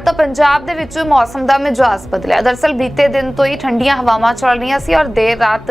ਤਾਂ ਪੰਜਾਬ ਦੇ ਵਿੱਚ ਮੌਸਮ ਦਾ ਮਿਜਾਜ਼ ਬਦਲਿਆ। ਦਰਸਲ ਬੀਤੇ ਦਿਨ ਤੋਂ ਹੀ ਠੰਡੀਆਂ ਹਵਾਵਾਂ ਚੱਲ ਰਹੀਆਂ ਸੀ ਔਰ ਦੇਰ ਰਾਤ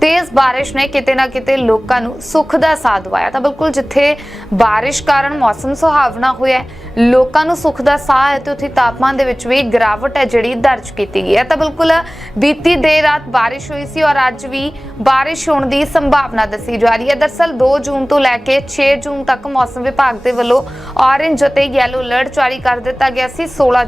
ਤੇਜ਼ ਬਾਰਿਸ਼ ਨੇ ਕਿਤੇ ਨਾ ਕਿਤੇ ਲੋਕਾਂ ਨੂੰ ਸੁੱਖ ਦਾ ਸਾਹ ਦਵਾਇਆ। ਤਾਂ ਬਿਲਕੁਲ ਜਿੱਥੇ ਬਾਰਿਸ਼ ਕਾਰਨ ਮੌਸਮ ਸੁਹਾਵਣਾ ਹੋਇਆ ਲੋਕਾਂ ਨੂੰ ਸੁੱਖ ਦਾ ਸਾਹ ਹੈ ਤੇ ਉੱਥੇ ਤਾਪਮਾਨ ਦੇ ਵਿੱਚ ਵੀ ਗਿਰਾਵਟ ਹੈ ਜਿਹੜੀ ਦਰਜ ਕੀਤੀ ਗਈ ਹੈ। ਤਾਂ ਬਿਲਕੁਲ ਬੀਤੀ ਦੇਰ ਰਾਤ ਬਾਰਿਸ਼ ਹੋਈ ਸੀ ਔਰ ਅੱਜ ਵੀ ਬਾਰਿਸ਼ ਹੋਣ ਦੀ ਸੰਭਾਵਨਾ ਦੱਸੀ ਜਾ ਰਹੀ ਹੈ। ਦਰਸਲ 2 ਜੂਨ ਤੋਂ ਲੈ ਕੇ 6 ਜੂਨ ਤੱਕ ਮੌਸਮ ਵਿਭਾਗ ਦੇ ਵੱਲੋਂ ਔਰੇਂਜ ਅਤੇ ਯੈਲੋ ਅਲਰਟ ਜਾਰੀ ਕਰ ਦਿੱਤਾ ਗਿਆ ਸੀ। 16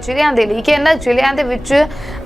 ਜ਼ਿਲ੍ਹਿਆਂ ਦੇ ਲਈ ਕਿ ਇਹਨਾਂ ਜ਼ਿਲ੍ਹਿਆਂ ਦੇ ਵਿੱਚ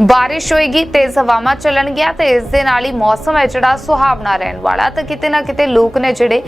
ਬਾਰਿਸ਼ ਹੋਏਗੀ, ਤੇਜ਼ ਹਵਾਵਾਂ ਚੱਲਣਗੀਆਂ ਤੇ ਇਸ ਦੇ ਨਾਲ ਹੀ ਮੌਸਮ ਹੈ ਜਿਹੜਾ ਸੁਹਾਵਣਾ ਰਹਿਣ ਵਾਲਾ ਤਾਂ ਕਿਤੇ ਨਾ ਕਿਤੇ ਲੋਕ ਨੇ ਜਿਹੜੇ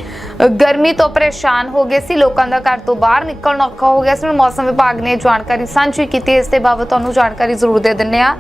ਗਰਮੀ ਤੋਂ ਪਰੇਸ਼ਾਨ ਹੋ ਗਏ ਸੀ, ਲੋਕਾਂ ਦਾ ਘਰ ਤੋਂ ਬਾਹਰ ਨਿਕਲਣਾ ਔਖਾ ਹੋ ਗਿਆ ਸੀ। ਹੁਣ ਮੌਸਮ ਵਿਭਾਗ ਨੇ ਜਾਣਕਾਰੀ ਸਾਂਝੀ ਕੀਤੀ, ਇਸ ਦੇ ਬਾਬਤ ਤੁਹਾਨੂੰ ਜਾਣਕਾਰੀ ਜ਼ਰੂਰ ਦੇ ਦਿੰਨੇ ਆ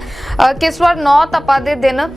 ਕਿਸ ਵਾਰ 9 ਤਪਾ ਦੇ ਦਿਨ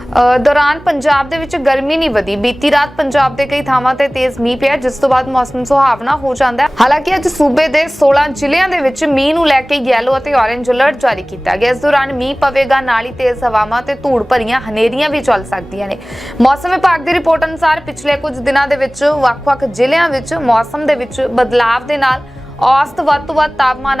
ਦੌਰਾਨ ਪੰਜਾਬ ਦੇ ਵਿੱਚ ਗਰਮੀ ਨਹੀਂ ਵਧੀ। ਬੀਤੀ ਰਾਤ ਪੰਜਾਬ ਦੇ ਕਈ ਥਾਵਾਂ ਤੇ ਤੇਜ਼ ਮੀਂਹ ਪਿਆ। ਜਿਸ ਤੋਂ ਬਾਅਦ ਮੌਸਮ ਸੁਹਾਵਣਾ ਹੋ ਜਾਂਦਾ ਹੈ। ਹਾਲਾਂਕਿ ਅੱਜ ਸੂਬੇ ਦੇ 16 ਜ਼ਿਲ੍ਹਿਆਂ ਦੇ ਵਿੱਚ ਮੀਂਹ ਨੂੰ ਲੈ ਕੇ ਯੈਲੋ ਅਤੇ ਔਰੇਂਜ ਅਲਰਟ ਜਾਰੀ ਕੀਤਾ ਗਿਆ। ਇਸ ਦੌਰਾਨ ਮੀਂਹ ਪਵੇਗਾ, ਨਾਲ ਹੀ ਤੇਜ਼ ਹਵਾਵਾਂ ਤੇ ਧੂੜ ਭਰੀਆਂ ਹਨੇਰੀਆਂ ਵੀ ਚੱਲ ਸਕਦੀਆਂ ਨੇ। ਮੌਸਮ ਵਿਭਾਗ ਦੀ ਰਿਪੋਰਟ ਅਨੁਸਾਰ ਪਿਛਲੇ ਕੁਝ ਦਿਨਾਂ ਦੇ ਵਿੱਚ ਵੱਖ-ਵੱਖ ਜ਼ਿਲ੍ਹਿਆਂ ਵਿੱਚ ਮੌਸਮ ਦੇ ਵਿੱਚ ਬਦਲਾਵ ਦੇ ਨਾਲ ਔਸਤ ਵੱਧ ਤੋਂ ਵੱਧ ਤਾਪਮਾਨ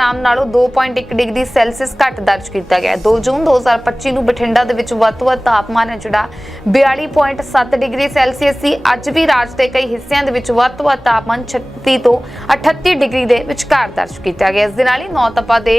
ਆਮ ਨਾਲੋਂ 2.1 ਡਿਗਰੀ ਸੈਲਸੀਅਸ ਘੱਟ ਦਰਜ ਕੀਤਾ ਗਿਆ ਹੈ। 2 ਜੂਨ 2025 ਨੂੰ ਬਠਿੰਡਾ ਦੇ ਵਿੱਚ ਵੱਧ ਤੋਂ ਵੱਧ ਤਾਪਮਾਨ ਹੈ ਜਿਹੜਾ 42.7 ਡਿਗਰੀ ਸੈਲਸੀਅਸ ਸੀ ਅੱਜ ਵੀ ਰਾਜ ਦੇ ਕਈ ਹਿੱਸਿਆਂ ਦੇ ਵਿੱਚ ਵੱਧ ਤੋਂ ਵੱਧ ਤਾਪਮਾਨ 36 ਤੋਂ 38 ਡਿਗਰੀ ਦੇ ਵਿਚਕਾਰ ਦਰਜ ਕੀਤਾ ਗਿਆ ਇਸ ਦੇ ਨਾਲ ਹੀ ਨੌਤਪਾ ਦੇ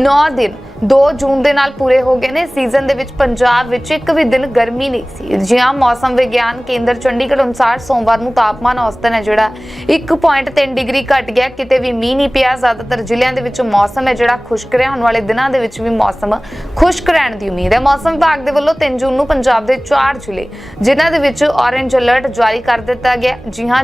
9 ਦਿਨ 2 ਜੂਨ ਦੇ ਨਾਲ ਪੂਰੇ ਹੋ ਗਏ ਨੇ। ਸੀਜ਼ਨ ਦੇ ਵਿੱਚ ਪੰਜਾਬ ਵਿੱਚ ਇੱਕ ਵੀ ਦਿਨ ਗਰਮੀ ਨਹੀਂ ਸੀ। ਜਿਹਾਂ ਮੌਸਮ ਵਿਗਿਆਨ ਕੇਂਦਰ ਚੰਡੀਗੜ੍ਹ ਅਨੁਸਾਰ ਸੋਮਵਾਰ ਨੂੰ ਤਾਪਮਾਨ ਔਸਤਨ ਹੈ ਜਿਹੜਾ। 1.3 ਡਿਗਰੀ ਘਟ ਗਿਆ। ਕਿਤੇ ਵੀ ਮੀਂਹ ਨਹੀਂ ਪਿਆ। ਜ਼ਿਆਦਾਤਰ ਜ਼ਿਲ੍ਹਿਆਂ ਦੇ ਵਿੱਚ ਮੌਸਮ ਹੈ ਜਿਹੜਾ ਖੁਸ਼ਕ ਰਿਹਾ। ਆਉਣ ਵਾਲੇ ਦਿਨਾਂ ਦੇ ਵਿੱਚ ਵੀ ਮੌਸਮ ਖੁਸ਼ਕ ਰਹਿਣ ਦੀ ਉਮੀਦ ਹੈ। ਮੌਸਮ ਵਿਭਾਗ ਦੇ ਵੱਲੋਂ 3 ਜੂਨ ਨੂੰ ਪੰਜਾਬ ਦੇ 4 ਜ਼ਿਲ੍ਹੇ, ਜਿਨ੍ਹਾਂ ਦੇ ਵਿੱਚ ਔਰੇਂਜ ਅਲਰਟ ਜਾਰੀ ਕਰ ਦਿੱਤਾ ਗਿਆ। ਜੀ ਹਾਂ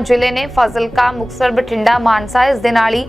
ਜ਼ਿਲ੍ਹੇ ਨੇ ਫਾਜ਼ਿਲਕਾ, ਮੁਕਤਸਰ, ਬਠਿੰਡਾ, ਮਾਨਸਾ, ਇਸ ਦੇ ਨਾਲ ਹੀ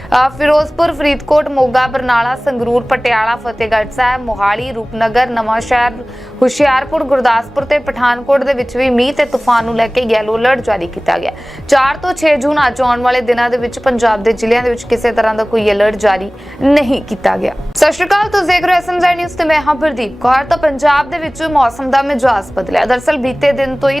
ਫਿਰੋਜ਼ਪੁਰ, ਫਰੀਦਕੋਟ, ਮੋਗਾ, ਬਰਨਾਲਾ, ਸੰਗਰੂਰ, ਪਟਿਆਲਾ ਫਤਿਹਗੜ੍ਹ ਸਾਹਿਬ, ਮੋਹਾਲੀ, ਰੂਪਨਗਰ ਨਵਾਂ ਸ਼ਹਿਰ ਹੁਸ਼ਿਆਰਪੁਰ, ਗੁਰਦਾਸਪੁਰ ਤੇ ਪਠਾਨਕੋਟ ਦੇ ਵਿੱਚ ਵੀ ਮੀਂਹ ਤੇ ਤੂਫਾਨ ਨੂੰ ਲੈ ਕੇ ਯੈਲੋ ਅਲਰਟ ਜਾਰੀ ਕੀਤਾ ਗਿਆ। 4 ਤੋਂ 6 ਜੂਨ ਅੱਜ ਆਉਣ ਵਾਲੇ ਦਿਨਾਂ ਦੇ ਵਿੱਚ ਪੰਜਾਬ ਦੇ ਜ਼ਿਲ੍ਹਿਆਂ ਦੇ ਵਿੱਚ ਕਿਸੇ ਤਰ੍ਹਾਂ ਦਾ ਕੋਈ ਅਲਰਟ ਜਾਰੀ ਨਹੀਂ ਕੀਤਾ ਗਿਆ। ਸਤਿ ਸ਼੍ਰੀ ਅਕਾਲ, ਤੁਸੀਂ ਦੇਖ ਰਹੇ ਐਸਐਮਜ਼ੈਡ ਨਿਊਜ਼ ਤੇ ਮੈਂ ਹਾਂ ਪ੍ਰਦੀਪ ਕੌਰ। ਤਾਂ ਪੰਜਾਬ ਦੇ ਵਿੱਚ ਮੌਸਮ ਦਾ ਮਿਜਾਜ਼ ਬਦਲਿਆ। ਦਰਸਲ ਬੀਤੇ ਦਿਨ ਤੋਂ ਹੀ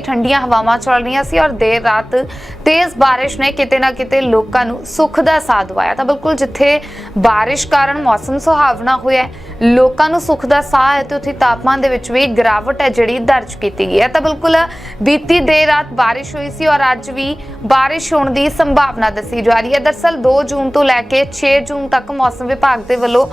ਠੰਡੀਆਂ ਹਵਾਵਾਂ ਚੱਲ ਰਹੀਆਂ ਸੀ ਔਰ ਦੇਰ ਰਾਤ ਤੇਜ਼ ਬਾਰਿਸ਼ ਨੇ ਕਿਤੇ ਨਾ ਕਿਤੇ ਲੋਕਾਂ ਨੂੰ ਸੁੱਖ ਦਾ ਸਾਥ ਦਵਾਇਆ। ਤਾਂ ਬਿਲਕੁਲ ਜਿੱਥੇ ਬਾਰਿਸ਼ ਕਾਰਨ ਮੌਸਮ ਸੁਹਾਵਣਾ ਹੋਇਆ ਲੋਕਾਂ ਨੂੰ ਸੁੱਖ ਦਾ ਸਾਹ ਹੈ ਤੇ ਉੱਥੇ ਤਾਪਮਾਨ ਦੇ ਵਿੱਚ ਵੀ ਗਿਰਾਵਟ ਹੈ ਜਿਹੜੀ ਦਰਜ ਕੀਤੀ ਗਈ ਹੈ। ਤਾਂ ਬਿਲਕੁਲ ਬੀਤੀ ਦੇਰ ਰਾਤ ਬਾਰਿਸ਼ ਹੋਈ ਸੀ ਔਰ ਅੱਜ ਵੀ ਬਾਰਿਸ਼ ਹੋਣ ਦੀ ਸੰਭਾਵਨਾ ਦੱਸੀ ਜਾ ਰਹੀ ਹੈ। ਦਰਸਲ 2 ਜੂਨ ਤੋਂ ਲੈ ਕੇ 6 ਜੂਨ ਤੱਕ ਮੌਸਮ ਵਿਭਾਗ ਦੇ ਵੱਲੋਂ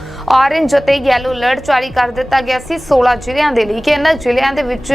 ਔਰੇਂਜ ਅਤੇ ਯੈਲੋ ਅਲਰਟ ਜਾਰੀ ਕਰ ਦਿੱਤਾ ਗਿਆ ਸੀ। 16 ਜ਼ਿਲ੍ਹਿਆਂ ਦੇ ਲਈ ਕਿ ਇਹਨਾਂ ਜ਼ਿਲ੍ਹਿਆਂ ਦੇ ਵਿੱਚ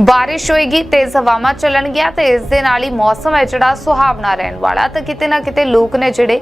ਬਾਰਿਸ਼ ਹੋਏਗੀ, ਤੇਜ਼ ਹਵਾਵਾਂ ਚੱਲਣਗੀਆਂ ਤੇ ਇਸ ਦੇ ਨਾਲ ਹੀ ਮੌਸਮ ਹੈ ਜਿਹੜਾ ਸੁਹਾਵਣਾ ਰਹਿਣ ਵਾਲਾ। ਤਾਂ ਕਿਤੇ ਨਾ ਕਿਤੇ ਲੋਕ ਨੇ ਜਿਹੜੇ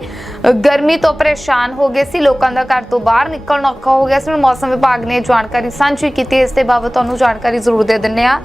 ਗਰਮੀ ਤੋਂ ਪਰੇਸ਼ਾਨ ਹੋ ਗਏ ਸੀ, ਲੋਕਾਂ ਦਾ ਘਰ ਤੋਂ ਬਾਹਰ ਨਿਕਲਣਾ ਔਖਾ ਹੋ ਗਿਆ ਸੀ, ਹੁਣ ਮੌਸਮ ਵਿਭਾਗ ਨੇ ਜਾਣਕਾਰੀ ਸਾਂਝੀ ਕੀਤੀ, ਇਸ ਦੇ ਬਾਬਤ ਤੁਹਾਨੂੰ ਜਾਣਕਾਰੀ ਜ਼ਰੂਰ ਦੇ ਦਿੰਨੇ ਆ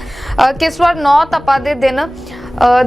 ਕਿ ਵਾਰ 9 ਤਪਾ ਦੇ ਦਿਨ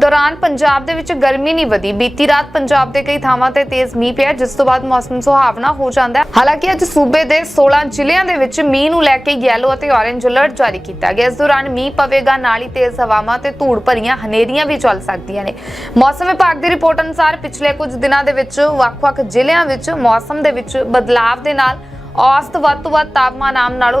ਦੌਰਾਨ ਪੰਜਾਬ ਦੇ ਵਿੱਚ ਗਰਮੀ ਨਹੀਂ ਵਧੀ। ਬੀਤੀ ਰਾਤ ਪੰਜਾਬ ਦੇ ਕਈ ਥਾਵਾਂ ਤੇ ਤੇਜ਼ ਮੀਂਹ ਪਿਆ, ਜਿਸ ਤੋਂ ਬਾਅਦ ਮੌਸਮ ਸੁਹਾਵਣਾ ਹੋ ਜਾਂਦਾ ਹੈ। ਹਾਲਾਂਕਿ ਅੱਜ ਸੂਬੇ ਦੇ 16 ਜ਼ਿਲ੍ਹਿਆਂ ਦੇ ਵਿੱਚ ਮੀਂਹ ਨੂੰ ਲੈ ਕੇ ਯੈਲੋ ਅਤੇ ਔਰੇਂਜ ਅਲਰਟ ਜਾਰੀ ਕੀਤਾ ਗਿਆ। ਇਸ ਦੌਰਾਨ ਮੀਂਹ ਪਵੇਗਾ, ਨਾਲ ਹੀ ਤੇਜ਼ ਹਵਾਵਾਂ ਤੇ ਧੂੜ ਭਰੀਆਂ ਹਨੇਰੀਆਂ ਵੀ ਚੱਲ ਸਕਦੀਆਂ ਨੇ। ਮੌਸਮ ਵਿਭਾਗ ਦੀ ਰਿਪੋਰਟ ਅਨੁਸਾਰ ਪਿਛਲੇ ਕੁਝ ਦਿਨਾਂ ਦੇ ਵਿੱਚ ਵੱਖ-ਵੱਖ ਜ਼ਿਲ੍ਹਿਆਂ ਵਿੱਚ ਮੌਸਮ ਦੇ ਵਿੱਚ ਬਦਲਾਵ ਦੇ ਨਾਲ ਔਸਤ ਵੱਧ ਤੋਂ ਵੱਧ ਤਾਪਮਾਨ ਆਮ ਨਾਲੋਂ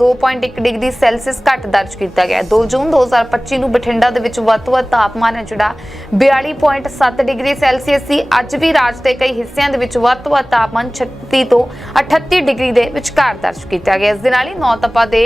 2.1 ਡਿਗਰੀ ਸੈਲਸੀਅਸ ਘੱਟ ਦਰਜ ਕੀਤਾ ਗਿਆ ਹੈ। 2 ਜੂਨ 2025 ਨੂੰ ਬਠਿੰਡਾ ਦੇ ਵਿੱਚ ਵੱਧ ਤੋਂ ਵੱਧ ਤਾਪਮਾਨ ਹੈ ਜਿਹੜਾ 42.7 ਡਿਗਰੀ ਸੈਲਸੀਅਸ ਸੀ। ਅੱਜ ਵੀ ਰਾਜ ਦੇ ਕਈ ਹਿੱਸਿਆਂ ਦੇ ਵਿੱਚ ਵੱਧ ਤੋਂ ਵੱਧ ਤਾਪਮਾਨ 36 ਤੋਂ 38 ਡਿਗਰੀ ਦੇ ਵਿਚਕਾਰ ਦਰਜ ਕੀਤਾ ਗਿਆ ਇਸ ਦੇ ਨਾਲ ਹੀ ਨੌ ਤਪਾ ਦੇ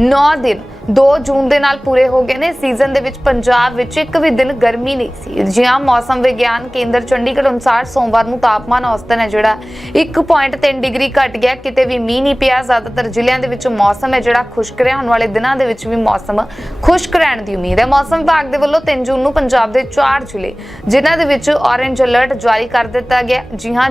9 ਦਿਨ 2 ਜੂਨ ਦੇ ਨਾਲ ਪੂਰੇ ਹੋ ਗਏ ਨੇ। ਸੀਜ਼ਨ ਦੇ ਵਿੱਚ ਪੰਜਾਬ ਵਿੱਚ ਇੱਕ ਵੀ ਦਿਨ ਗਰਮੀ ਨਹੀਂ ਸੀ। ਜਿਹਾਂ ਮੌਸਮ ਵਿਗਿਆਨ ਕੇਂਦਰ ਚੰਡੀਗੜ੍ਹ ਅਨੁਸਾਰ ਸੋਮਵਾਰ ਨੂੰ ਤਾਪਮਾਨ ਔਸਤਨ ਹੈ ਜਿਹੜਾ 1.3 ਡਿਗਰੀ ਘਟ ਗਿਆ। ਕਿਤੇ ਵੀ ਮੀਂਹ ਨਹੀਂ ਪਿਆ। ਜ਼ਿਆਦਾਤਰ ਜ਼ਿਲ੍ਹਿਆਂ ਦੇ ਵਿੱਚ ਮੌਸਮ ਹੈ, ਜਿਹੜਾ ਖੁਸ਼ਕ ਰਿਹਾ। ਆਉਣ ਵਾਲੇ ਦਿਨਾਂ ਦੇ ਵਿੱਚ ਵੀ ਮੌਸਮ ਖੁਸ਼ਕ ਰਹਿਣ ਦੀ ਉਮੀਦ ਹੈ। ਮੌਸਮ ਵਿਭਾਗ ਦੇ ਵੱਲੋਂ 3 ਜੂਨ ਨੂੰ ਪੰਜਾਬ ਦੇ 4 ਜ਼ਿਲ੍ਹੇ, ਜਿਨ੍ਹਾਂ ਦੇ ਵਿੱਚ ਔਰੇਂਜ ਅਲਰਟ ਜਾਰੀ ਕਰ ਦਿੱਤਾ ਗਿਆ। ਜੀ ਹਾਂ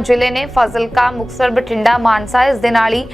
ਜ਼ਿਲ੍ਹੇ ਨੇ ਫਾਜ਼ਿਲਕਾ, ਮੁਕਤਸਰ, ਬਠਿੰਡਾ, ਮਾਨਸਾ, ਇਸ ਦੇ ਨਾਲ ਹੀ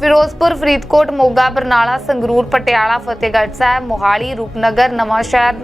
ਫਿਰੋਜ਼ਪੁਰ, ਫਰੀਦਕੋਟ, ਮੋਗਾ, ਬਰਨਾਲਾ, ਸੰਗਰੂਰ, ਪਟਿਆਲਾ ਫਤਿਹਗੜ੍ਹ ਸਾਹਿਬ, ਮੋਹਾਲੀ, ਰੂਪਨਗਰ, ਨਵਾਂ ਸ਼ਹਿਰ,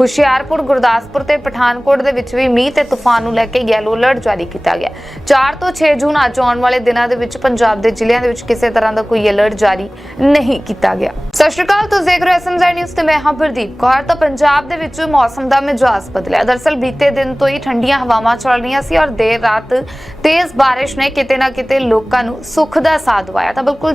ਹੁਸ਼ਿਆਰਪੁਰ, ਗੁਰਦਾਸਪੁਰ ਤੇ ਪਠਾਨਕੋਟ ਦੇ ਵਿੱਚ ਵੀ ਮੀਂਹ ਤੇ ਤੂਫਾਨ ਨੂੰ ਲੈ ਕੇ ਯੈਲੋ ਅਲਰਟ ਜਾਰੀ ਕੀਤਾ ਗਿਆ। 4 ਤੋਂ 6 ਜੂਨ ਅੱਜ ਆਉਣ ਵਾਲੇ ਦਿਨਾਂ ਦੇ ਵਿੱਚ ਪੰਜਾਬ ਦੇ ਜ਼ਿਲ੍ਹਿਆਂ ਦੇ ਵਿੱਚ ਕਿਸੇ ਤਰ੍ਹਾਂ ਦਾ ਕੋਈ ਅਲਰਟ ਜਾਰੀ ਨਹੀਂ ਕੀਤਾ ਗਿਆ। ਸਤਿ ਸ਼੍ਰੀ ਅਕਾਲ, ਤੁਸੀਂ ਦੇਖ ਰਹੇ ਹੋ ਐਸਐਮਜ਼ੈਡ ਨਿਊਜ਼ ਤੇ ਮੈਂ ਹਾਂ ਪ੍ਰਦੀਪ ਕੌਰ। ਤਾਂ ਪੰਜਾਬ ਦੇ ਵਿੱਚ ਮੌਸਮ ਦਾ ਮਿਜਾਜ਼ ਬਦਲਿਆ। ਦਰਸਲ ਬੀਤੇ ਦਿਨ ਤੋਂ ਹੀ ਠੰਡੀਆਂ ਹਵਾਵਾਂ ਚੱਲ ਰਹੀਆਂ ਸੀ ਔਰ ਦੇਰ ਰਾਤ ਤੇਜ਼ ਬਾਰਿਸ਼ ਨੇ ਕਿਤੇ ਨਾ ਕਿਤੇ ਲੋਕਾਂ ਨੂੰ ਸੁੱਖ ਦਾ ਸਾਥ ਦਵਾਇਆ। ਤਾਂ ਬਿਲਕੁਲ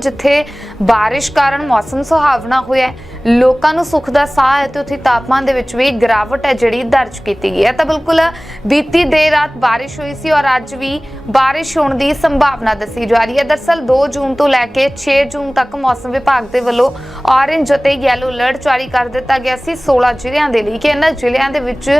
ਜਿੱਥੇ ਬਾਰਿਸ਼ ਕਾਰਨ ਮੌਸਮ ਸੁਹਾਵਣਾ ਹੋਇਆ ਲੋਕਾਂ ਨੂੰ ਸੁੱਖ ਦਾ ਸਾਹ ਹੈ ਤੇ ਉੱਥੇ ਤਾਪਮਾਨ ਦੇ ਵਿੱਚ ਵੀ ਗਿਰਾਵਟ ਹੈ ਜਿਹੜੀ ਦਰਜ ਕੀਤੀ ਗਈ ਹੈ। ਤਾਂ ਬਿਲਕੁਲ ਬੀਤੀ ਦੇਰ ਰਾਤ ਬਾਰਿਸ਼ ਹੋਈ ਸੀ ਔਰ ਅੱਜ ਵੀ ਬਾਰਿਸ਼ ਹੋਣ ਦੀ ਸੰਭਾਵਨਾ ਦੱਸੀ ਜਾ ਰਹੀ ਹੈ। ਦਰਸਲ 2 ਜੂਨ ਤੋਂ ਲੈ ਕੇ 6 ਜੂਨ ਤੱਕ ਮੌਸਮ ਵਿਭਾਗ ਦੇ ਵੱਲੋਂ ਔਰੇਂਜ ਅਤੇ ਯੈਲੋ ਅਲਰਟ ਜਾਰੀ ਕਰ ਦਿੱਤਾ ਗਿਆ ਸੀ। 16 ਜ਼ਿਲ੍ਹਿਆਂ ਦੇ ਲਈ ਕਿ ਇਹਨਾਂ ਜ਼ਿਲ੍ਹਿਆਂ ਦੇ ਵਿੱਚ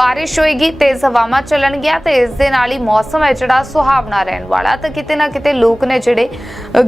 ਬਾਰਿਸ਼ ਹੋਏਗੀ, ਤੇਜ਼ ਹਵਾਵਾਂ ਚੱਲਣਗੀਆਂ ਤੇ ਇਸ ਦੇ ਨਾਲ ਹੀ ਮੌਸਮ ਹੈ ਜਿਹੜਾ ਸੁਹਾਵਣਾ ਰਹਿਣ ਵਾਲਾ ਤਾਂ ਕਿਤੇ ਨਾ ਕਿਤੇ ਲੋਕ ਨੇ ਜਿਹੜੇ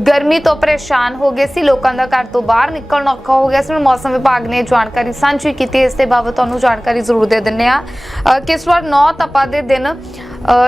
ਗਰਮੀ ਤੋਂ ਪਰੇਸ਼ਾਨ ਹੋ ਗਏ ਸੀ, ਲੋਕਾਂ ਦਾ ਘਰ ਤੋਂ ਬਾਹਰ ਨਿਕਲਣਾ ਔਖਾ ਹੋ ਗਿਆ ਸੀ, ਹੁਣ ਮੌਸਮ ਵਿਭਾਗ ਨੇ ਜਾਣਕਾਰੀ ਸਾਂਝੀ ਕੀਤੀ, ਇਸ ਦੇ ਬਾਬਤ ਤੁਹਾਨੂੰ ਜਾਣਕਾਰੀ ਜ਼ਰੂਰ ਦੇ ਦਿੰਨੇ ਆ ਕਿ ਵਾਰ 9 ਤਪਾ ਦੇ ਦਿਨ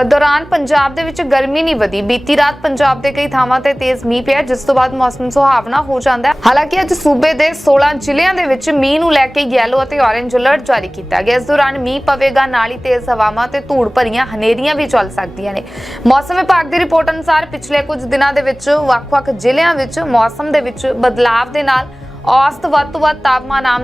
ਦੌਰਾਨ ਪੰਜਾਬ ਦੇ ਵਿੱਚ ਗਰਮੀ ਨਹੀਂ ਵਧੀ। ਬੀਤੀ ਰਾਤ ਪੰਜਾਬ ਦੇ ਕਈ ਥਾਵਾਂ ਤੇ ਤੇਜ਼ ਮੀਂਹ ਪਿਆ, ਜਿਸ ਤੋਂ ਬਾਅਦ ਮੌਸਮ ਸੁਹਾਵਣਾ ਹੋ ਜਾਂਦਾ ਹੈ। ਹਾਲਾਂਕਿ ਅੱਜ ਸੂਬੇ ਦੇ 16 ਜ਼ਿਲ੍ਹਿਆਂ ਦੇ ਵਿੱਚ ਮੀਂਹ ਨੂੰ ਲੈ ਕੇ ਯੈਲੋ ਅਤੇ ਔਰੇਂਜ ਅਲਰਟ ਜਾਰੀ ਕੀਤਾ ਗਿਆ। ਇਸ ਦੌਰਾਨ ਮੀਂਹ ਪਵੇਗਾ, ਨਾਲ ਹੀ ਤੇਜ਼ ਹਵਾਵਾਂ ਤੇ ਧੂੜ ਭਰੀਆਂ ਹਨੇਰੀਆਂ ਵੀ ਚੱਲ ਸਕਦੀਆਂ ਨੇ। ਮੌਸਮ ਵਿਭਾਗ ਦੀ ਰਿਪੋਰਟ ਅਨੁਸਾਰ ਪਿਛਲੇ ਕੁਝ ਦਿਨਾਂ ਦੇ ਵਿੱਚ ਵੱਖ-ਵੱਖ ਜ਼ਿਲ੍ਹਿਆਂ ਵਿੱਚ ਮੌਸਮ ਦੇ ਵਿੱਚ ਬਦਲਾਵ ਦੇ ਨਾਲ ਔਸਤ ਵੱਧ ਤੋਂ ਵੱਧ ਤਾਪਮਾਨ ਆਮ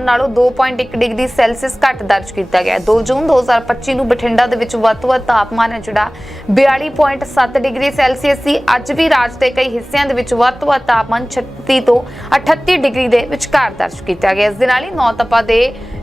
ਨਾਲੋਂ 2.1 ਡਿਗਰੀ ਸੈਲਸੀਅਸ ਘੱਟ ਦਰਜ ਕੀਤਾ ਗਿਆ ਹੈ। 2 ਜੂਨ 2025 ਨੂੰ ਬਠਿੰਡਾ ਦੇ ਵਿੱਚ ਵੱਧ ਤੋਂ ਵੱਧ ਤਾਪਮਾਨ ਹੈ ਜਿਹੜਾ 42.7 ਡਿਗਰੀ ਸੈਲਸੀਅਸ ਸੀ ਅੱਜ ਵੀ ਰਾਜ ਦੇ ਕਈ ਹਿੱਸਿਆਂ ਦੇ ਵਿੱਚ ਵੱਧ ਤੋਂ ਵੱਧ ਤਾਪਮਾਨ 36 ਤੋਂ 38 ਡਿਗਰੀ ਦੇ ਵਿਚਕਾਰ ਦਰਜ ਕੀਤਾ ਗਿਆ ਇਸ ਦੇ ਨਾਲ ਹੀ ਨੌਤਪਾ ਦੇ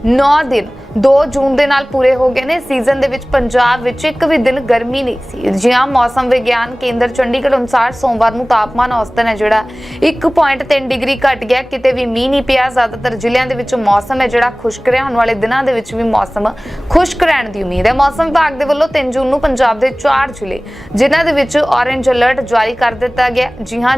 9 ਦਿਨ 2 ਜੂਨ ਦੇ ਨਾਲ ਪੂਰੇ ਹੋ ਗਏ ਨੇ। ਸੀਜ਼ਨ ਦੇ ਵਿੱਚ ਪੰਜਾਬ ਵਿੱਚ ਇੱਕ ਵੀ ਦਿਨ ਗਰਮੀ ਨਹੀਂ ਸੀ। ਜਿਹਾਂ ਮੌਸਮ ਵਿਗਿਆਨ ਕੇਂਦਰ ਚੰਡੀਗੜ੍ਹ ਅਨੁਸਾਰ ਸੋਮਵਾਰ ਨੂੰ ਤਾਪਮਾਨ ਔਸਤਨ ਹੈ ਜਿਹੜਾ। 1.3 ਡਿਗਰੀ ਘਟ ਗਿਆ। ਕਿਤੇ ਵੀ ਮੀਂਹ ਨਹੀਂ ਪਿਆ। ਜ਼ਿਆਦਾਤਰ ਜ਼ਿਲ੍ਹਿਆਂ ਦੇ ਵਿੱਚ ਮੌਸਮ ਹੈ ਜਿਹੜਾ ਖੁਸ਼ਕ ਰਿਹਾ। ਆਉਣ ਵਾਲੇ ਦਿਨਾਂ ਦੇ ਵਿੱਚ ਵੀ ਮੌਸਮ ਖੁਸ਼ਕ ਰਹਿਣ ਦੀ ਉਮੀਦ ਹੈ। ਮੌਸਮ ਵਿਭਾਗ ਦੇ ਵੱਲੋਂ 3 ਜੂਨ ਨੂੰ ਪੰਜਾਬ ਦੇ 4 ਜ਼ਿਲ੍ਹੇ, ਜਿਨ੍ਹਾਂ ਦੇ ਵਿੱਚ ਔਰੇਂਜ ਅਲਰਟ ਜਾਰੀ ਕਰ ਦਿੱਤਾ ਗਿਆ। ਜੀ ਹਾਂ,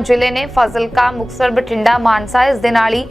ਜ਼ਿਲ੍ਹੇ ਨੇ ਫਾਜ਼ਿਲਕਾ, ਮੁਕਤਸਰ, ਬਠਿੰਡਾ, ਮਾਨਸਾ, ਇਸ ਦੇ ਨਾਲ ਹੀ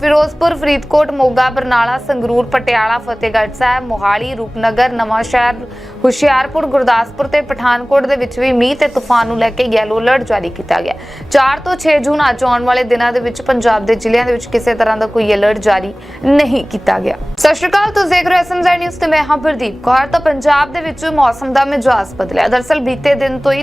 ਫਿਰੋਜ਼ਪੁਰ, ਫਰੀਦਕੋਟ, ਮੋਗਾ, ਬਰਨਾਲਾ, ਸੰਗਰੂਰ, ਪਟਿਆਲਾ ਫਤਿਹਗੜ੍ਹ ਸਾਹਿਬ ਮੋਹਾਲੀ ਰੂਪਨਗਰ ਨਵਾਂ ਸ਼ਹਿਰ ਹੁਸ਼ਿਆਰਪੁਰ ਗੁਰਦਾਸਪੁਰ ਤੇ ਪਠਾਨਕੋਟ ਦੇ ਵਿੱਚ ਵੀ ਮੀਂਹ ਤੇ ਤੂਫਾਨ ਨੂੰ ਲੈ ਕੇ ਯੈਲੋ ਅਲਰਟ ਜਾਰੀ ਕੀਤਾ ਗਿਆ। 4 ਤੋਂ 6 ਜੂਨ ਅੱਜ ਆਉਣ ਵਾਲੇ ਦਿਨਾਂ ਦੇ ਵਿੱਚ ਪੰਜਾਬ ਦੇ ਜ਼ਿਲ੍ਹਿਆਂ ਦੇ ਵਿੱਚ ਕਿਸੇ ਤਰ੍ਹਾਂ ਦਾ ਕੋਈ ਅਲਰਟ ਜਾਰੀ ਨਹੀਂ ਕੀਤਾ ਗਿਆ। ਸਤਿ ਸ਼੍ਰੀ ਅਕਾਲ ਤੁਸੀਂ ਦੇਖ ਰਹੇ ਹੋ ਐਸਐਮਜ਼ੈਡ ਨਿਊਜ਼ ਤੇ ਮੈਂ ਹਾਂ ਪ੍ਰਦੀਪ ਕੌਰ। ਤਾਂ ਪੰਜਾਬ ਦੇ ਵਿੱਚ ਮੌਸਮ ਦਾ ਮਿਜਾਜ਼ ਬਦਲਿਆ। ਦਰਸਲ ਬੀਤੇ ਦਿਨ ਤੋਂ ਹੀ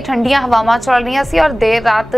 ਠੰਡੀਆਂ ਹਵਾਵਾਂ ਚੱਲ ਰਹੀਆਂ ਸੀ ਔਰ ਦੇਰ ਰਾਤ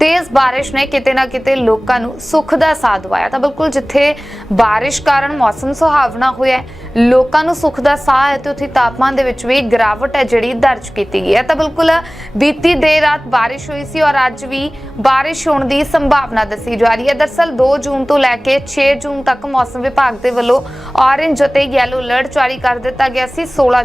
ਤੇਜ਼ ਬਾਰਿਸ਼ ਨੇ ਕਿਤੇ ਨਾ ਕਿਤੇ ਲੋਕਾਂ ਨੂੰ ਸੁੱਖ ਦਾ ਸਾਹ ਦਵਾਇਆ। ਤਾਂ ਬਿਲਕੁਲ ਜਿੱਥੇ ਬਾਰਿਸ਼ ਕਾਰਨ ਮੌਸਮ ਸੁਹਾਵਣਾ ਹੋਇਆ ਹੈ, ਲੋਕਾਂ ਨੂੰ ਸੁੱਖ ਦਾ ਸਾਹ ਹੈ ਤੇ ਉੱਥੇ ਤਾਪਮਾਨ ਦੇ ਵਿੱਚ ਵੀ ਗਿਰਾਵਟ ਹੈ ਜਿਹੜੀ ਦਰਜ ਕੀਤੀ ਗਈ ਹੈ। ਤਾਂ ਬਿਲਕੁਲ ਬੀਤੀ ਦੇਰ ਰਾਤ ਬਾਰਿਸ਼ ਹੋਈ ਸੀ ਔਰ ਅੱਜ ਵੀ ਬਾਰਿਸ਼ ਹੋਣ ਦੀ ਸੰਭਾਵਨਾ ਦੱਸੀ ਜਾ ਰਹੀ ਹੈ। ਦਰਸਲ 2 ਜੂਨ ਤੋਂ ਲੈ ਕੇ 6 ਜੂਨ ਤੱਕ ਮੌਸਮ ਵਿਭਾਗ ਦੇ ਵੱਲੋਂ ਔਰੇਂਜ ਅਤੇ ਯੈਲੋ ਅਲਰਟ ਜਾਰੀ ਕਰ ਦਿੱਤਾ ਗਿਆ ਸੀ। 16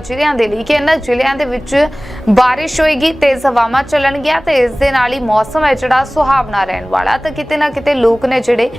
ਜ਼ਿਲ੍ਹਿਆਂ ਦੇ ਲਈ ਕਿ ਇਹਨਾਂ ਜ਼ਿਲ੍ਹਿਆਂ ਦੇ ਵਿੱਚ ਬਾਰਿਸ਼ ਹੋਏਗੀ, ਤੇਜ਼ ਹਵਾਵਾਂ ਚੱਲਣਗੀਆਂ ਤੇ ਇਸ ਦੇ ਨਾਲ ਹੀ ਮੌਸਮ ਹੈ ਜਿਹੜਾ ਸੁਹਾਵਣਾ ਰਹਿਣ ਵਾਲਾ। ਤਾਂ ਕਿਤੇ ਨਾ ਕਿਤੇ ਲੋਕ ਨੇ ਜਿਹੜੇ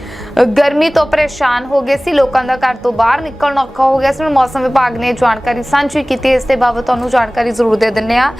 ਗਰਮੀ ਤੋਂ ਪਰੇਸ਼ਾਨ ਹੋ ਗਏ ਸੀ, ਲੋਕਾਂ ਦਾ ਘਰ ਤੋਂ ਬਾਹਰ ਨਿਕਲਣਾ ਔਖਾ ਹੋ ਗਿਆ ਸੀ, ਹੁਣ ਮੌਸਮ ਵਿਭਾਗ ਨੇ ਜਾਣਕਾਰੀ ਸਾਂਝੀ ਕੀਤੀ, ਇਸ ਦੇ ਬਾਬਤ ਤੁਹਾਨੂੰ ਜਾਣਕਾਰੀ ਜ਼ਰੂਰ ਦੇ ਦਿੰਨੇ ਆ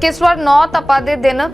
ਕਿ ਵਾਰ 9 ਤਪਾ ਦੇ ਦਿਨ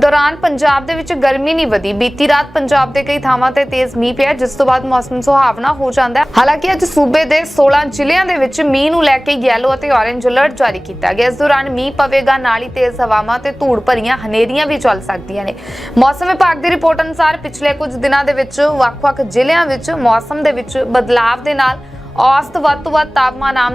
ਦੌਰਾਨ ਪੰਜਾਬ ਦੇ ਵਿੱਚ ਗਰਮੀ ਨਹੀਂ ਵਧੀ। ਬੀਤੀ ਰਾਤ ਪੰਜਾਬ ਦੇ ਕਈ ਥਾਵਾਂ ਤੇ ਤੇਜ਼ ਮੀਂਹ ਪਿਆ, ਜਿਸ ਤੋਂ ਬਾਅਦ ਮੌਸਮ ਸੁਹਾਵਣਾ ਹੋ ਜਾਂਦਾ ਹੈ। ਹਾਲਾਂਕਿ ਅੱਜ ਸੂਬੇ ਦੇ 16 ਜ਼ਿਲ੍ਹਿਆਂ ਦੇ ਵਿੱਚ ਮੀਂਹ ਨੂੰ ਲੈ ਕੇ ਯੈਲੋ ਅਤੇ ਔਰੇਂਜ ਅਲਰਟ ਜਾਰੀ ਕੀਤਾ ਗਿਆ। ਇਸ ਦੌਰਾਨ ਮੀਂਹ ਪਵੇਗਾ, ਨਾਲ ਹੀ ਤੇਜ਼ ਹਵਾਵਾਂ ਤੇ ਧੂੜ ਭਰੀਆਂ ਹਨੇਰੀਆਂ ਵੀ ਚੱਲ ਸਕਦੀਆਂ ਨੇ। ਮੌਸਮ ਵਿਭਾਗ ਦੀ ਰਿਪੋਰਟ ਅਨੁਸਾਰ ਪਿਛਲੇ ਕੁਝ ਦਿਨਾਂ ਦੇ ਵਿੱਚ ਵੱਖ-ਵੱਖ ਜ਼ਿਲ੍ਹਿਆਂ ਵਿੱਚ ਮੌਸਮ ਦੇ ਵਿੱਚ ਬਦਲਾਵ ਦੇ ਨਾਲ ਔਸਤ ਵੱਧ ਤੋਂ ਵੱਧ ਤਾਪਮਾਨ ਆਮ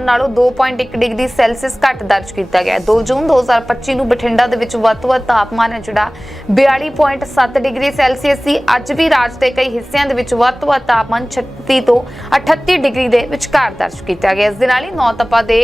ਨਾਲੋਂ 2.1 ਡਿਗਰੀ ਸੈਲਸੀਅਸ ਘੱਟ ਦਰਜ ਕੀਤਾ ਗਿਆ ਹੈ। 2 ਜੂਨ 2025 ਨੂੰ ਬਠਿੰਡਾ ਦੇ ਵਿੱਚ ਵੱਧ ਤੋਂ ਵੱਧ ਤਾਪਮਾਨ ਹੈ ਜਿਹੜਾ 42.7 ਡਿਗਰੀ ਸੈਲਸੀਅਸ ਸੀ। ਅੱਜ ਵੀ ਰਾਜ ਦੇ ਕਈ ਹਿੱਸਿਆਂ ਦੇ ਵਿੱਚ ਵੱਧ ਤੋਂ ਵੱਧ ਤਾਪਮਾਨ 36 ਤੋਂ 38 ਡਿਗਰੀ ਦੇ ਵਿਚਕਾਰ ਦਰਜ ਕੀਤਾ ਗਿਆ ਇਸ ਦੇ ਨਾਲ ਹੀ ਨੌ ਤਪਾ ਦੇ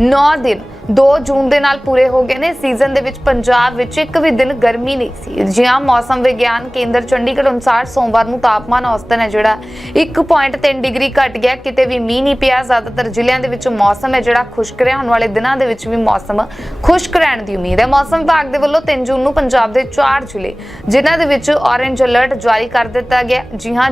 9 ਦਿਨ 2 ਜੂਨ ਦੇ ਨਾਲ ਪੂਰੇ ਹੋ ਗਏ ਨੇ। ਸੀਜ਼ਨ ਦੇ ਵਿੱਚ ਪੰਜਾਬ ਵਿੱਚ ਇੱਕ ਵੀ ਦਿਨ ਗਰਮੀ ਨਹੀਂ ਸੀ। ਜਿਹਾਂ ਮੌਸਮ ਵਿਗਿਆਨ ਕੇਂਦਰ ਚੰਡੀਗੜ੍ਹ ਅਨੁਸਾਰ ਸੋਮਵਾਰ ਨੂੰ ਤਾਪਮਾਨ ਔਸਤਨ ਹੈ ਜਿਹੜਾ 1.3 ਡਿਗਰੀ ਘਟ ਗਿਆ। ਕਿਤੇ ਵੀ ਮੀਂਹ ਨਹੀਂ ਪਿਆ। ਜ਼ਿਆਦਾਤਰ ਜ਼ਿਲ੍ਹਿਆਂ ਦੇ ਵਿੱਚ ਮੌਸਮ ਹੈ, ਜਿਹੜਾ ਖੁਸ਼ਕ ਰਿਹਾ ਆਉਣ ਵਾਲੇ ਦਿਨਾਂ ਦੇ ਵਿੱਚ ਵੀ ਮੌਸਮ ਖੁਸ਼ਕ ਰਹਿਣ ਦੀ ਉਮੀਦ ਹੈ। ਮੌਸਮ ਵਿਭਾਗ ਦੇ ਵੱਲੋਂ 3 ਜੂਨ ਨੂੰ ਪੰਜਾਬ ਦੇ 4 ਜ਼ਿਲ੍ਹੇ, ਜਿਨ੍ਹਾਂ ਦੇ ਵਿੱਚ ਔਰੇਂਜ ਅਲਰਟ ਜਾਰੀ ਕਰ ਦਿੱਤਾ ਗਿਆ। ਜੀ ਹਾਂ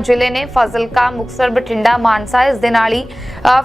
ਜ਼ਿਲ੍ਹੇ ਨੇ ਫਾਜ਼ਿਲਕਾ, ਮੁਕਤਸਰ, ਬਠਿੰਡਾ, ਮਾਨਸਾ, ਇਸ ਦੇ ਨਾਲ ਹੀ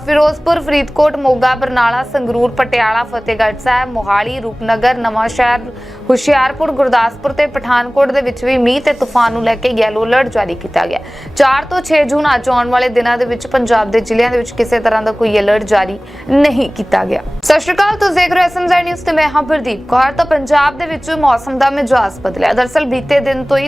ਫਿਰੋਜ਼ਪੁਰ, ਫਰੀਦਕੋਟ, ਮੋਗਾ, ਬਰਨਾਲਾ, ਸੰਗਰੂਰ, ਪਟਿਆਲਾ ਫਤਿਹਗੜ੍ਹ ਸਾਹਿਬ, ਮੋਹਾਲੀ, ਰੂਪਨਗਰ ਨਵਾਂ ਸ਼ਹਿਰ ਹੁਸ਼ਿਆਰਪੁਰ, ਗੁਰਦਾਸਪੁਰ ਤੇ ਪਠਾਨਕੋਟ ਦੇ ਵਿੱਚ ਵੀ ਮੀਂਹ ਤੇ ਤੂਫਾਨ ਨੂੰ ਲੈ ਕੇ ਯੈਲੋ ਅਲਰਟ ਜਾਰੀ ਕੀਤਾ ਗਿਆ। 4 ਤੋਂ 6 ਜੂਨ ਅੱਜ ਆਉਣ ਵਾਲੇ ਦਿਨਾਂ ਦੇ ਵਿੱਚ ਪੰਜਾਬ ਦੇ ਜ਼ਿਲ੍ਹਿਆਂ ਦੇ ਵਿੱਚ ਕਿਸੇ ਤਰ੍ਹਾਂ ਦਾ ਕੋਈ ਅਲਰਟ ਜਾਰੀ ਨਹੀਂ ਕੀਤਾ ਗਿਆ। ਸਤਿ ਸ਼੍ਰੀ ਅਕਾਲ, ਤੁਸੀਂ ਦੇਖ ਰਹੇ ਹੋ ਐਸਐਮਜ਼ੈਡ ਨਿਊਜ਼ ਤੇ ਮੈਂ ਹਾਂ ਪ੍ਰਦੀਪ ਕੌਰ। ਤਾਂ ਪੰਜਾਬ ਦੇ ਵਿੱਚ ਮੌਸਮ ਦਾ ਮਿਜਾਜ਼ ਬਦਲਿਆ। ਦਰਸਲ ਬੀਤੇ ਦਿਨ ਤੋਂ ਹੀ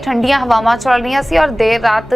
ਠੰਡੀਆਂ ਹਵਾਵਾਂ ਚੱਲ ਰਹੀਆਂ ਸੀ ਔਰ ਦੇਰ ਰਾਤ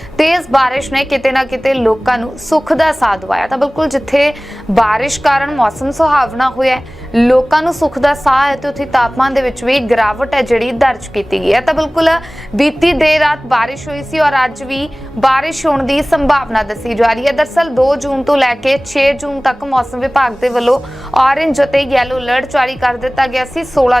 ਤੇਜ਼ ਬਾਰਿਸ਼ ਨੇ ਕਿਤੇ ਨਾ ਕਿਤੇ ਲੋਕਾਂ ਨੂੰ ਸੁੱਖ ਦਾ ਸਾਥ ਦਵਾਇਆ। ਤਾਂ ਬਿਲਕੁਲ ਜਿੱਥੇ ਬਾਰਿਸ਼ ਕਾਰਨ ਮੌਸਮ ਸੁਹਾਵਣਾ ਹੋਇਆ ਲੋਕਾਂ ਨੂੰ ਸੁੱਖ ਦਾ ਸਾਹ ਹੈ ਤੇ ਉੱਥੇ ਤਾਪਮਾਨ ਦੇ ਵਿੱਚ ਵੀ ਗਿਰਾਵਟ ਹੈ ਜਿਹੜੀ ਦਰਜ ਕੀਤੀ ਗਈ ਹੈ। ਤਾਂ ਬਿਲਕੁਲ ਬੀਤੀ ਦੇਰ ਰਾਤ ਬਾਰਿਸ਼ ਹੋਈ ਸੀ ਔਰ ਅੱਜ ਵੀ ਬਾਰਿਸ਼ ਹੋਣ ਦੀ ਸੰਭਾਵਨਾ ਦੱਸੀ ਜਾ ਰਹੀ ਹੈ। ਦਰਸਲ 2 ਜੂਨ ਤੋਂ ਲੈ ਕੇ 6 ਜੂਨ ਤੱਕ ਮੌਸਮ ਵਿਭਾਗ ਦੇ ਵੱਲੋਂ ਔਰੇਂਜ ਅਤੇ ਯੈਲੋ ਅਲਰਟ ਜਾਰੀ ਕਰ ਦਿੱਤਾ ਗਿਆ ਸੀ। 16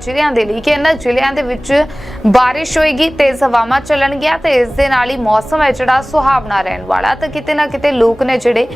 ਜ਼ਿਲ੍ਹਿਆਂ ਦੇ ਲਈ ਕਿ ਇਹਨਾਂ ਜ਼ਿਲ੍ਹਿਆਂ ਦੇ ਵਿੱਚ ਬਾਰਿਸ਼ ਹੋਏਗੀ, ਤੇਜ਼ ਹਵਾਵਾਂ ਚੱਲਣਗੀਆਂ ਤੇ ਇਸ ਦੇ ਨਾਲ ਹੀ ਮੌਸਮ ਹੈ ਜਿਹੜਾ ਸੁਹਾਵਣਾ ਰਹਿਣ ਵਾਲਾ। ਤਾਂ ਕਿਤੇ ਨਾ ਕਿਤੇ ਲੋਕ ਨੇ ਜਿਹੜੇ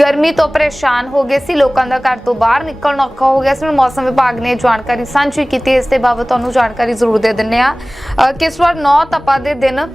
ਗਰਮੀ ਤੋਂ ਪਰੇਸ਼ਾਨ ਹੋ ਗਏ ਸੀ, ਲੋਕਾਂ ਦਾ ਘਰ ਤੋਂ ਬਾਹਰ ਨਿਕਲਣਾ ਔਖਾ ਹੋ ਗਿਆ ਸੀ ਮੌਸਮ ਵਿਭਾਗ ਨੇ ਜਾਣਕਾਰੀ ਸਾਂਝੀ ਕੀਤੀ, ਇਸ ਦੇ ਬਾਬਤ ਤੁਹਾਨੂੰ ਜਾਣਕਾਰੀ ਜ਼ਰੂਰ ਦੇ ਦਿੰਨੇ ਆ ਕਿ ਵਾਰ 9 ਤਪਾ ਦੇ ਦਿਨ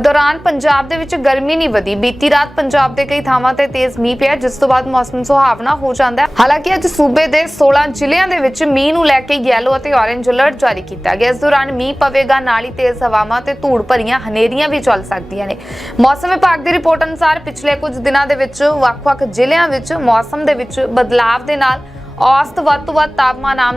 ਦੌਰਾਨ ਪੰਜਾਬ ਦੇ ਵਿੱਚ ਗਰਮੀ ਨਹੀਂ ਵਧੀ। ਬੀਤੀ ਰਾਤ ਪੰਜਾਬ ਦੇ ਕਈ ਥਾਵਾਂ ਤੇ ਤੇਜ਼ ਮੀਂਹ ਪਿਆ, ਜਿਸ ਤੋਂ ਬਾਅਦ ਮੌਸਮ ਸੁਹਾਵਣਾ ਹੋ ਜਾਂਦਾ ਹੈ। ਹਾਲਾਂਕਿ ਅੱਜ ਸੂਬੇ ਦੇ 16 ਜ਼ਿਲ੍ਹਿਆਂ ਦੇ ਵਿੱਚ ਮੀਂਹ ਨੂੰ ਲੈ ਕੇ ਯੈਲੋ ਅਤੇ ਔਰੇਂਜ ਅਲਰਟ ਜਾਰੀ ਕੀਤਾ ਗਿਆ। ਇਸ ਦੌਰਾਨ ਮੀਂਹ ਪਵੇਗਾ, ਨਾਲ ਹੀ ਤੇਜ਼ ਹਵਾਵਾਂ ਤੇ ਧੂੜ ਭਰੀਆਂ ਹਨੇਰੀਆਂ ਵੀ ਚੱਲ ਸਕਦੀਆਂ ਨੇ। ਮੌਸਮ ਵਿਭਾਗ ਦੀ ਰਿਪੋਰਟ ਅਨੁਸਾਰ ਪਿਛਲੇ ਕੁਝ ਦਿਨਾਂ ਦੇ ਵਿੱਚ ਵੱਖ-ਵੱਖ ਜ਼ਿਲ੍ਹਿਆਂ ਵਿੱਚ ਮੌਸਮ ਦੇ ਵਿੱਚ ਬਦਲਾਵ ਦੇ ਨਾਲ ਔਸਤ ਵੱਧ ਤੋਂ ਵੱਧ ਤਾਪਮਾਨ ਆਮ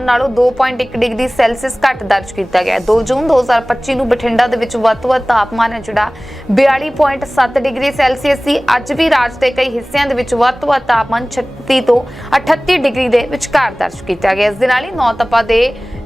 ਨਾਲੋਂ 2.1 ਡਿਗਰੀ ਸੈਲਸੀਅਸ ਘੱਟ ਦਰਜ ਕੀਤਾ ਗਿਆ ਹੈ। 2 ਜੂਨ 2025 ਨੂੰ ਬਠਿੰਡਾ ਦੇ ਵਿੱਚ ਵੱਧ ਤੋਂ ਵੱਧ ਤਾਪਮਾਨ ਹੈ ਜਿਹੜਾ 42.7 ਡਿਗਰੀ ਸੈਲਸੀਅਸ ਸੀ। ਅੱਜ ਵੀ ਰਾਜ ਦੇ ਕਈ ਹਿੱਸਿਆਂ ਦੇ ਵਿੱਚ ਵੱਧ ਤੋਂ ਵੱਧ ਤਾਪਮਾਨ 36 ਤੋਂ 38 ਡਿਗਰੀ ਦੇ ਵਿਚਕਾਰ ਦਰਜ ਕੀਤਾ ਗਿਆ ਇਸ ਦੇ ਨਾਲ ਹੀ ਨੌਤਪਾ ਦੇ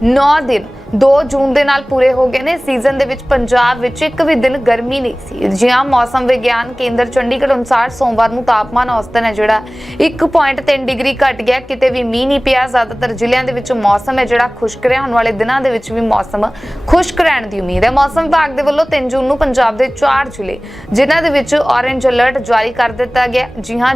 9 ਦਿਨ 2 ਜੂਨ ਦੇ ਨਾਲ ਪੂਰੇ ਹੋ ਗਏ ਨੇ। ਸੀਜ਼ਨ ਦੇ ਵਿੱਚ ਪੰਜਾਬ ਵਿੱਚ ਇੱਕ ਵੀ ਦਿਨ ਗਰਮੀ ਨਹੀਂ ਸੀ। ਜਿਹਾਂ ਮੌਸਮ ਵਿਗਿਆਨ ਕੇਂਦਰ ਚੰਡੀਗੜ੍ਹ ਅਨੁਸਾਰ ਸੋਮਵਾਰ ਨੂੰ ਤਾਪਮਾਨ ਔਸਤਨ ਹੈ, ਜਿਹੜਾ 1.3 ਡਿਗਰੀ ਘਟ ਗਿਆ। ਕਿਤੇ ਵੀ ਮੀਂਹ ਨਹੀਂ ਪਿਆ। ਜ਼ਿਆਦਾਤਰ ਜ਼ਿਲ੍ਹਿਆਂ ਦੇ ਵਿੱਚ ਮੌਸਮ ਹੈ, ਜਿਹੜਾ ਖੁਸ਼ਕ ਰਿਹਾ। ਆਉਣ ਵਾਲੇ ਦਿਨਾਂ ਦੇ ਵਿੱਚ ਵੀ ਮੌਸਮ ਖੁਸ਼ਕ ਰਹਿਣ ਦੀ ਉਮੀਦ ਹੈ। ਮੌਸਮ ਵਿਭਾਗ ਦੇ ਵੱਲੋਂ 3 ਜੂਨ ਨੂੰ ਪੰਜਾਬ ਦੇ 4 ਜ਼ਿਲ੍ਹੇ, ਜਿਨ੍ਹਾਂ ਦੇ ਵਿੱਚ ਔਰੇਂਜ ਅਲਰਟ ਜਾਰੀ ਕਰ ਦਿੱਤਾ ਗਿਆ ਜੀ ਹਾਂ,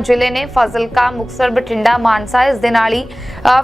ਜ਼ਿਲ੍ਹੇ ਨੇ ਫਾਜ਼ਿਲਕਾ, ਮੁਕਤਸਰ, ਬਠਿੰਡਾ, ਮਾਨਸਾ, ਇਸ ਦੇ ਨਾਲ ਹੀ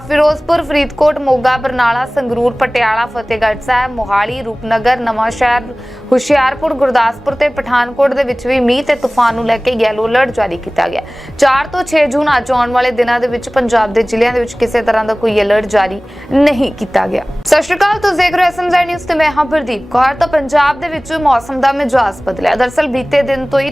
ਫਿਰੋਜ਼ਪੁਰ, ਫਰੀਦਕੋਟ, ਮੋਗਾ, ਬਰਨਾਲਾ, ਸੰਗਰੂਰ, ਪਟਿਆਲਾ ਫਤਿਹਗੜ੍ਹ ਸਾਹਿਬ ਮੋਹਾਲੀ ਰੂਪਨਗਰ ਨਵਾਂ ਸ਼ਹਿਰ ਹੁਸ਼ਿਆਰਪੁਰ, ਗੁਰਦਾਸਪੁਰ ਤੇ ਪਠਾਨਕੋਟ ਦੇ ਵਿੱਚ ਵੀ ਮੀਂਹ ਤੇ ਤੂਫਾਨ ਨੂੰ ਲੈ ਕੇ ਯੈਲੋ ਅਲਰਟ ਜਾਰੀ ਕੀਤਾ ਗਿਆ। 4 ਤੋਂ 6 ਜੂਨ ਅੱਜ ਆਉਣ ਵਾਲੇ ਦਿਨਾਂ ਦੇ ਵਿੱਚ ਪੰਜਾਬ ਦੇ ਜ਼ਿਲ੍ਹਿਆਂ ਦੇ ਵਿੱਚ ਕਿਸੇ ਤਰ੍ਹਾਂ ਦਾ ਕੋਈ ਅਲਰਟ ਜਾਰੀ ਨਹੀਂ ਕੀਤਾ ਗਿਆ। ਸਤਿ ਸ਼੍ਰੀ ਅਕਾਲ, ਤੁਸੀਂ ਦੇਖ ਰਹੇ ਹੋ ਐਸਐਮਜ਼ੈਡ ਨਿਊਜ਼ ਤੇ ਮੈਂ ਹਾਂ ਪ੍ਰਦੀਪ ਕੌਰ। ਤਾਂ ਪੰਜਾਬ ਦੇ ਵਿੱਚ ਮੌਸਮ ਦਾ ਮਿਜਾਜ਼ ਬਦਲਿਆ। ਦਰਸਲ ਬੀਤੇ ਦਿਨ ਤੋਂ ਹੀ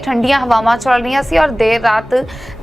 ਠੰਡੀਆਂ ਹਵਾਵਾਂ ਚੱਲ ਰਹੀਆਂ ਸੀ ਔਰ ਦੇਰ ਰਾਤ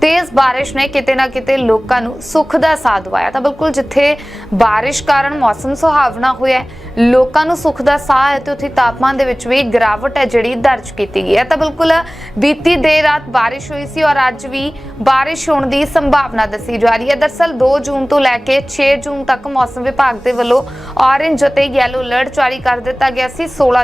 ਤੇਜ਼ ਬਾਰਿਸ਼ ਨੇ ਕਿਤੇ ਨਾ ਕਿਤੇ ਲੋਕਾਂ ਨੂੰ ਸੁੱਖ ਦਾ ਸਾਹ ਦਵਾਇਆ। ਤਾਂ ਬਿਲਕੁਲ ਜਿੱਥੇ ਬਾਰਿਸ਼ ਕਾਰਨ ਮੌਸਮ ਸੁਹਾਵਣਾ ਹੋਇਆ ਲੋਕਾਂ ਨੂੰ ਸੁੱਖ ਦਾ ਸਾਹ ਹੈ ਤੇ ਉੱਥੇ ਤਾਪਮਾਨ ਦੇ ਵਿੱਚ ਵੀ ਗਿਰਾਵਟ ਹੈ ਜਿਹੜੀ ਦਰਜ ਕੀਤੀ ਗਈ ਹੈ। ਤਾਂ ਬਿਲਕੁਲ ਬੀਤੀ ਦੇਰ ਰਾਤ ਬਾਰਿਸ਼ ਹੋਈ ਸੀ ਔਰ ਅੱਜ ਵੀ ਬਾਰਿਸ਼ ਹੋਣ ਦੀ ਸੰਭਾਵਨਾ ਦੱਸੀ ਜਾ ਰਹੀ ਹੈ। ਦਰਸਲ 2 ਜੂਨ ਤੋਂ ਲੈ ਕੇ 6 ਜੂਨ ਤੱਕ ਮੌਸਮ ਵਿਭਾਗ ਦੇ ਵੱਲੋਂ ਔਰੇਂਜ ਅਤੇ ਯੈਲੋ ਅਲਰਟ ਜਾਰੀ ਕਰ ਦਿੱਤਾ ਗਿਆ ਸੀ। 16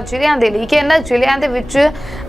ਜ਼ਿਲ੍ਹਿਆਂ ਦੇ ਲਈ ਕਿ ਇਹਨਾਂ ਜ਼ਿਲ੍ਹਿਆਂ ਦੇ ਵਿੱਚ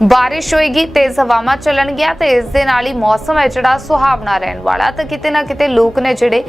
ਬਾਰਿਸ਼ ਹੋਏਗੀ, ਤੇਜ਼ ਹਵਾਵਾਂ ਚੱਲਣਗੀਆਂ ਤੇ ਇਸ ਦੇ ਨਾਲ ਹੀ ਮੌਸਮ ਹੈ ਜਿਹੜਾ ਸੁਹਾਵਣਾ ਰਹਿਣ ਵਾਲਾ। ਤਾਂ ਕਿਤੇ ਨਾ ਕਿਤੇ ਲੋਕ ਨੇ ਜਿਹੜੇ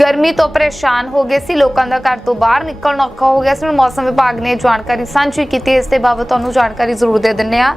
ਗਰਮੀ ਤੋਂ ਪਰੇਸ਼ਾਨ ਹੋ ਗਏ ਸੀ। ਲੋਕਾਂ ਦਾ ਘਰ ਤੋਂ ਬਾਹਰ ਨਿਕਲਣਾ ਔਖਾ ਹੋ ਗਿਆ ਸੀ। ਹੁਣ ਮੌਸਮ ਵਿਭਾਗ ਨੇ ਜਾਣਕਾਰੀ ਸਾਂਝੀ ਕੀਤੀ। ਇਸ ਦੇ ਬਾਬਤ ਤੁਹਾਨੂੰ ਜਾਣਕਾਰੀ ਜ਼ਰੂਰ ਦੇ ਦਿੰਨੇ ਆ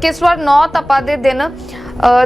ਕਿ ਵਾਰ 9 ਤਪਾ ਦੇ ਦਿਨ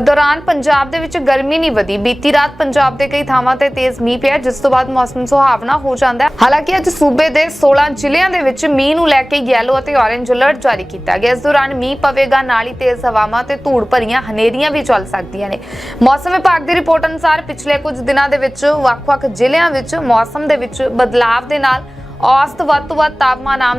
ਦੌਰਾਨ ਪੰਜਾਬ ਦੇ ਵਿੱਚ ਗਰਮੀ ਨਹੀਂ ਵਧੀ। ਬੀਤੀ ਰਾਤ ਪੰਜਾਬ ਦੇ ਕਈ ਥਾਵਾਂ ਤੇ ਤੇਜ਼ ਮੀਂਹ ਪਿਆ। ਜਿਸ ਤੋਂ ਬਾਅਦ ਮੌਸਮ ਸੁਹਾਵਣਾ ਹੋ ਜਾਂਦਾ ਹੈ। ਹਾਲਾਂਕਿ ਅੱਜ ਸੂਬੇ ਦੇ 16 ਜ਼ਿਲ੍ਹਿਆਂ ਦੇ ਵਿੱਚ ਮੀਂਹ ਨੂੰ ਲੈ ਕੇ ਯੈਲੋ ਅਤੇ ਔਰੇਂਜ ਅਲਰਟ ਜਾਰੀ ਕੀਤਾ ਗਿਆ। ਇਸ ਦੌਰਾਨ ਮੀਂਹ ਪਵੇਗਾ, ਨਾਲ ਹੀ ਤੇਜ਼ ਹਵਾਵਾਂ ਤੇ ਧੂੜ ਭਰੀਆਂ ਹਨੇਰੀਆਂ ਵੀ ਚੱਲ ਸਕਦੀਆਂ ਨੇ। ਮੌਸਮ ਵਿਭਾਗ ਦੀ ਰਿਪੋਰਟ ਅਨੁਸਾਰ ਪਿਛਲੇ ਕੁਝ ਦਿਨਾਂ ਦੇ ਵਿੱਚ ਵੱਖ-ਵੱਖ ਜ਼ਿਲ੍ਹਿਆਂ ਵਿੱਚ ਮੌਸਮ ਦੇ ਵਿੱਚ ਬਦਲਾਵ ਦੇ ਨਾਲ ਔਸਤ ਵੱਧ ਤੋਂ ਵੱਧ ਤਾਪਮਾਨ ਆਮ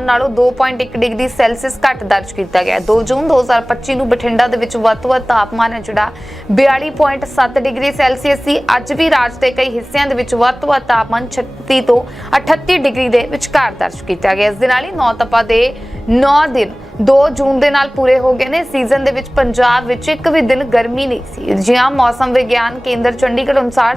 ਨਾਲੋਂ 2.1 ਡਿਗਰੀ ਸੈਲਸੀਅਸ ਘੱਟ ਦਰਜ ਕੀਤਾ ਗਿਆ ਹੈ। 2 ਜੂਨ 2025 ਨੂੰ ਬਠਿੰਡਾ ਦੇ ਵਿੱਚ ਵੱਧ ਤੋਂ ਵੱਧ ਤਾਪਮਾਨ ਹੈ ਜਿਹੜਾ 42.7 ਡਿਗਰੀ ਸੈਲਸੀਅਸ ਸੀ ਅੱਜ ਵੀ ਰਾਜ ਦੇ ਕਈ ਹਿੱਸਿਆਂ ਦੇ ਵਿੱਚ ਵੱਧ ਤੋਂ ਵੱਧ ਤਾਪਮਾਨ 36 ਤੋਂ 38 ਡਿਗਰੀ ਦੇ ਵਿਚਕਾਰ ਦਰਜ ਕੀਤਾ ਗਿਆ ਇਸ ਦੇ ਨਾਲ ਹੀ ਨੌਤਪਾ ਦੇ 9 ਦਿਨ 2 ਜੂਨ ਦੇ ਨਾਲ ਪੂਰੇ ਹੋ ਗਏ ਨੇ। ਸੀਜ਼ਨ ਦੇ ਵਿੱਚ ਪੰਜਾਬ ਵਿੱਚ ਇੱਕ ਵੀ ਦਿਨ ਗਰਮੀ ਨਹੀਂ ਸੀ। ਜਿਹਾਂ ਮੌਸਮ ਵਿਗਿਆਨ ਕੇਂਦਰ ਚੰਡੀਗੜ੍ਹ ਅਨੁਸਾਰ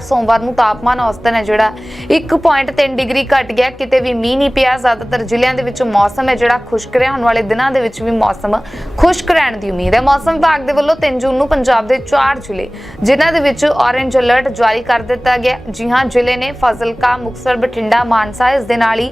ਸੋਮਵਾਰ ਨੂੰ ਤਾਪਮਾਨ ਔਸਤਨ ਹੈ ਜਿਹੜਾ। 1.3 ਡਿਗਰੀ ਘਟ ਗਿਆ। ਕਿਤੇ ਵੀ ਮੀਂਹ ਨਹੀਂ ਪਿਆ। ਜ਼ਿਆਦਾਤਰ ਜ਼ਿਲ੍ਹਿਆਂ ਦੇ ਵਿੱਚ ਮੌਸਮ ਹੈ ਜਿਹੜਾ ਖੁਸ਼ਕ ਰਿਹਾ। ਆਉਣ ਵਾਲੇ ਦਿਨਾਂ ਦੇ ਵਿੱਚ ਵੀ ਮੌਸਮ ਖੁਸ਼ਕ ਰਹਿਣ ਦੀ ਉਮੀਦ ਹੈ। ਮੌਸਮ ਵਿਭਾਗ ਦੇ ਵੱਲੋਂ 3 ਜੂਨ ਨੂੰ ਪੰਜਾਬ ਦੇ 4 ਜ਼ਿਲ੍ਹੇ, ਜਿਨ੍ਹਾਂ ਦੇ ਵਿੱਚ ਔਰੇਂਜ ਅਲਰਟ ਜਾਰੀ ਕਰ ਦਿੱਤਾ ਗਿਆ। ਜੀ ਹਾਂ ਜ਼ਿਲ੍ਹੇ ਨੇ ਫਾਜ਼ਿਲਕਾ, ਮੁਕਤਸਰ, ਬਠਿੰਡਾ, ਮਾਨਸਾ, ਇਸ ਦੇ ਨਾਲ ਹੀ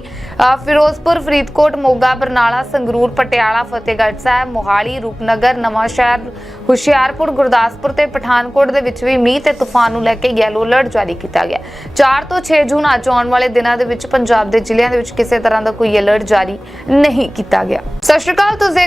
ਫਿਰੋਜ਼ਪੁਰ, ਫਰੀਦਕੋਟ, ਮੋਗਾ, ਬਰਨਾਲਾ, ਸੰਗਰੂਰ, ਪਟਿਆਲਾ ਫਤਿਹਗੜ੍ਹ ਸਾਹਿਬ, ਮੋਹਾਲੀ, ਰੂਪਨਗਰ ਨਵਾਂ ਸ਼ਹਿਰ ਹੁਸ਼ਿਆਰਪੁਰ, ਗੁਰਦਾਸਪੁਰ ਤੇ ਪਠਾਨਕੋਟ ਦੇ ਵਿੱਚ ਵੀ ਮੀਂਹ ਤੇ ਤੂਫਾਨ ਨੂੰ ਲੈ ਕੇ ਯੈਲੋ ਅਲਰਟ ਜਾਰੀ ਕੀਤਾ ਗਿਆ। 4 ਤੋਂ 6 ਜੂਨ ਅੱਜ ਆਉਣ ਵਾਲੇ ਦਿਨਾਂ ਦੇ ਵਿੱਚ ਪੰਜਾਬ ਦੇ ਜ਼ਿਲ੍ਹਿਆਂ ਦੇ ਵਿੱਚ ਕਿਸੇ ਤਰ੍ਹਾਂ ਦਾ ਕੋਈ ਅਲਰਟ ਜਾਰੀ ਨਹੀਂ ਕੀਤਾ ਗਿਆ। ਸਤਿ ਸ਼੍ਰੀ ਅਕਾਲ, ਤੁਸੀਂ